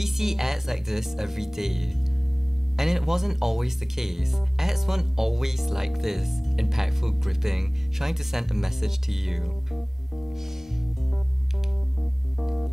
We see ads like this every day. And it wasn't always the case. Ads weren't always like this, impactful, gripping, trying to send a message to you.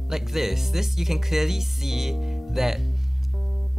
Like this, this you can clearly see that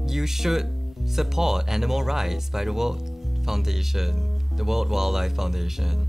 you should support animal rights by the World Foundation, the World Wildlife Foundation.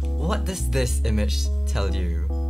What does this image tell you?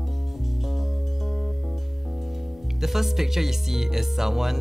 The first picture you see is someone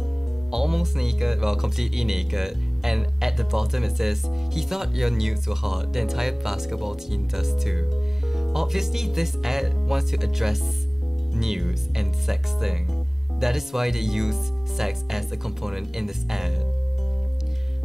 almost naked, well, completely naked, and at the bottom it says, He thought your nudes were hot, the entire basketball team does too. Obviously, this ad wants to address news and sexting. That is why they use sex as a component in this ad.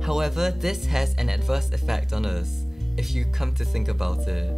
However, this has an adverse effect on us if you come to think about it.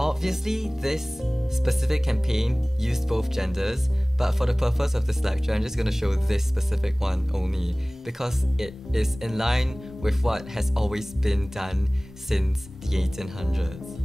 Obviously, this specific campaign used both genders, but for the purpose of this lecture, I'm just going to show this specific one only because it is in line with what has always been done since the 1800s.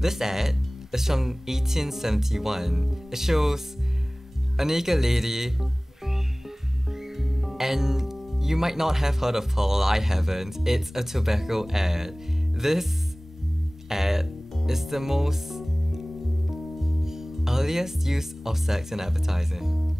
This ad is from 1871. It shows a naked lady and you might not have heard of Pearl, I haven't. It's a tobacco ad. This ad is the most earliest use of sex in advertising.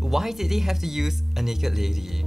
Why did they have to use a naked lady?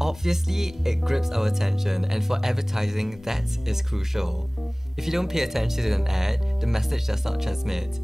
Obviously, it grips our attention, and for advertising, that is crucial. If you don't pay attention to an ad, the message does not transmit,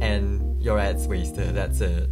and your ad's wasted, that's it.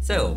So,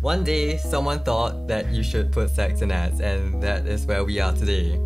one day, someone thought that you should put sex in ads, and that is where we are today.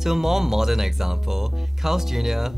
To a more modern example, Carl's Jr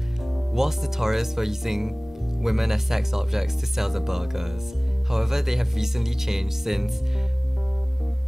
was notorious for using women as sex objects to sell the burgers. However, they have recently changed since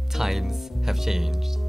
times have changed.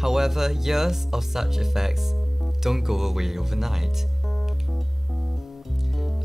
However, years of such effects don't go away overnight.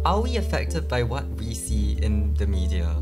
Are we affected by what we see in the media?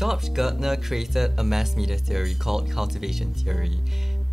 George Gerbner created a mass media theory called cultivation theory.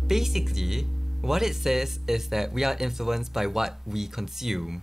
Basically, what it says is that we are influenced by what we consume.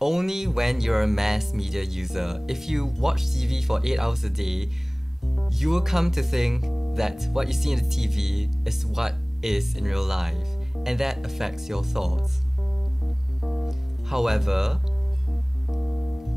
Only when you're a mass media user, if you watch TV for 8 hours a day, you will come to think that what you see in the TV is what is in real life, and that affects your thoughts. However,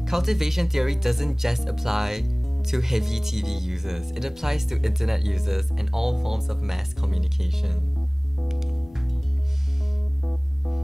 cultivation theory doesn't just apply to heavy TV users. It applies to internet users and all forms of mass communication.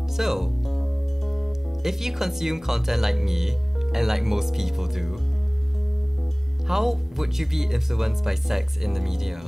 So, if you consume content like me, and like most people do, how would you be influenced by sex in the media?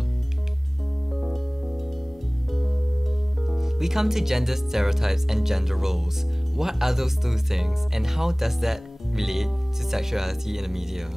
We come to gender stereotypes and gender roles. What are those two things, and how does that relate to sexuality in the media?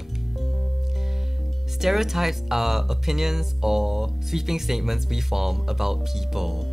Stereotypes are opinions or sweeping statements we form about people.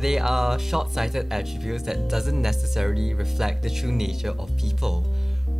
They are short-sighted attributes that doesn't necessarily reflect the true nature of people.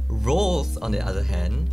Roles, on the other hand,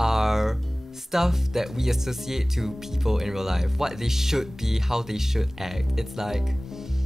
are stuff that we associate to people in real life, what they should be, how they should act. It's like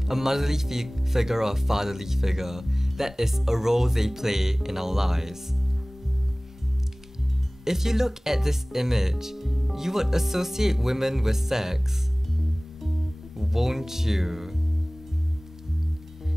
a motherly fi- figure or a fatherly figure. That is a role they play in our lives. If you look at this image, you would associate women with sex, won't you?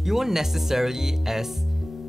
You won't necessarily, as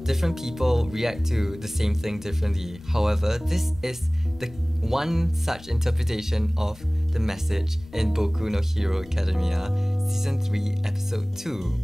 different people react to the same thing differently. However, this is the one such interpretation of the message in Boku no Hero Academia, Season 3, Episode 2.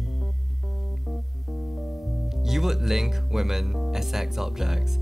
You would link women as sex objects,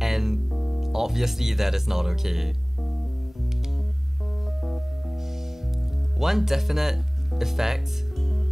and Obviously, that is not okay. One definite effect,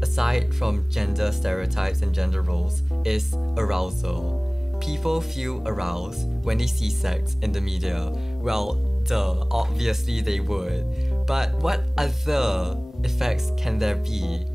aside from gender stereotypes and gender roles, is arousal. People feel aroused when they see sex in the media. Well, duh, obviously they would. But what other effects can there be?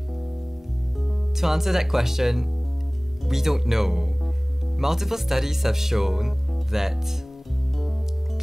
To answer that question, we don't know. Multiple studies have shown that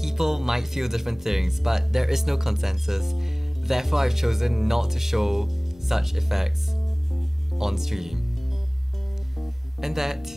people might feel different things, but there is no consensus. Therefore, I've chosen not to show such effects on stream. And that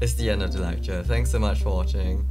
is the end of the lecture. Thanks so much for watching.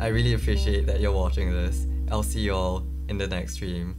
I really appreciate that you're watching this. I'll see you all in the next stream.